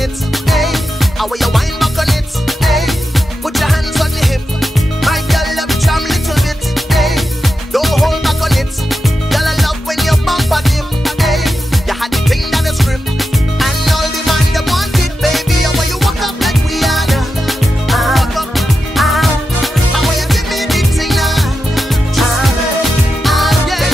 it. Hey, how will you wine back on it?